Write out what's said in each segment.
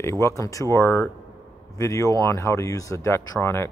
Okay, welcome to our video on how to use the Daktronic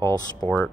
All Sport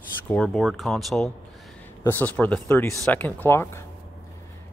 scoreboard console. This is for the 30 second clock.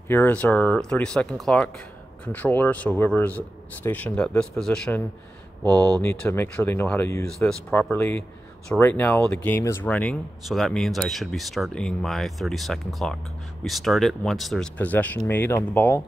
Here is our 30 second clock controller, so whoever is stationed at this position will need to make sure they know how to use this properly. So right now the game is running, so that means I should be starting my 30 second clock. We start it once there's possession made on the ball,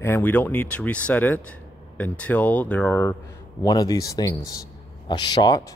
and we don't need to reset it until there are one of these things. A shot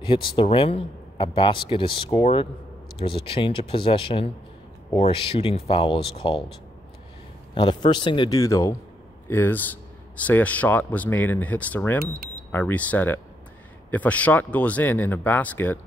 hits the rim, a basket is scored, there's a change of possession, or a shooting foul is called. Now the first thing to do though is say a shot was made and hits the rim, I reset it. If a shot goes in in a basket,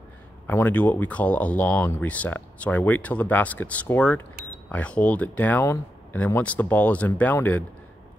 I want to do what we call a long reset. So I wait till the basket's scored, I hold it down, and then once the ball is inbounded,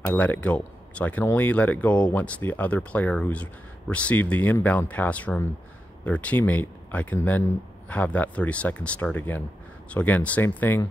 I let it go. So I can only let it go once the other player who's received the inbound pass from their teammate, I can then have that 30 seconds start again. So again, same thing.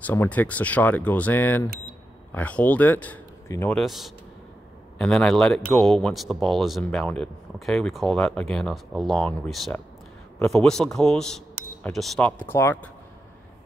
Someone takes a shot, it goes in. I hold it, if you notice, and then I let it go once the ball is inbounded. Okay, we call that again a, a long reset. But if a whistle goes, I just stop the clock.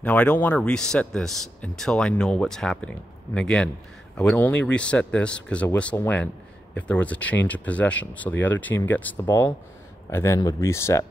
Now I don't want to reset this until I know what's happening. And again, I would only reset this because a whistle went if there was a change of possession. So the other team gets the ball, I then would reset.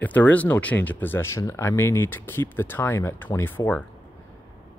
If there is no change of possession, I may need to keep the time at 24.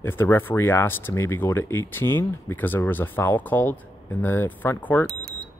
If the referee asked to maybe go to 18 because there was a foul called in the front court,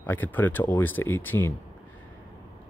I could put it to always to 18.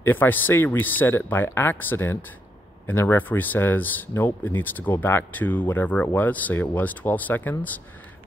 If I say reset it by accident and the referee says, nope, it needs to go back to whatever it was, say it was 12 seconds,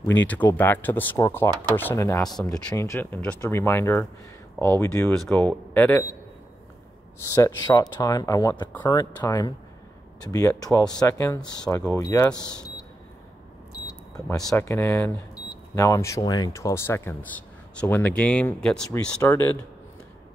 we need to go back to the score clock person and ask them to change it. And just a reminder, all we do is go edit, set shot time. I want the current time to be at 12 seconds. So I go yes, put my second in. Now I'm showing 12 seconds. So when the game gets restarted,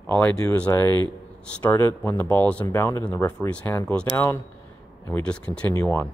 all I do is I start it when the ball is inbounded and the referee's hand goes down and we just continue on.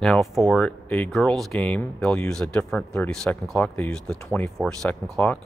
Now for a girls game, they'll use a different 30 second clock. They use the 24 second clock.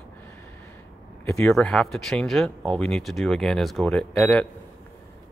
If you ever have to change it, all we need to do again is go to edit,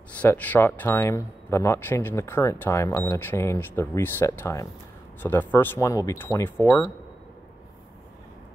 set shot time, but I'm not changing the current time. I'm going to change the reset time. So the first one will be 24.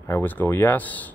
I always go yes.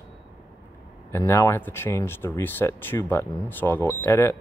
And now I have to change the reset to button. So I'll go edit,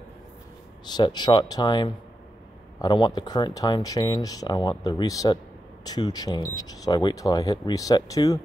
set shot time, I don't want the current time changed. I want the reset 2 changed. So I wait till I hit reset 2.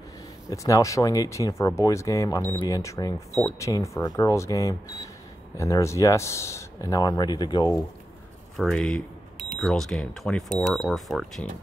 It's now showing 18 for a boys game. I'm going to be entering 14 for a girls game. And there's yes. And now I'm ready to go for a girls game, 24 or 14.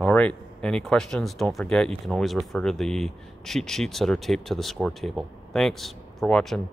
All right. Any questions? Don't forget, you can always refer to the cheat sheets that are taped to the score table. Thanks for watching.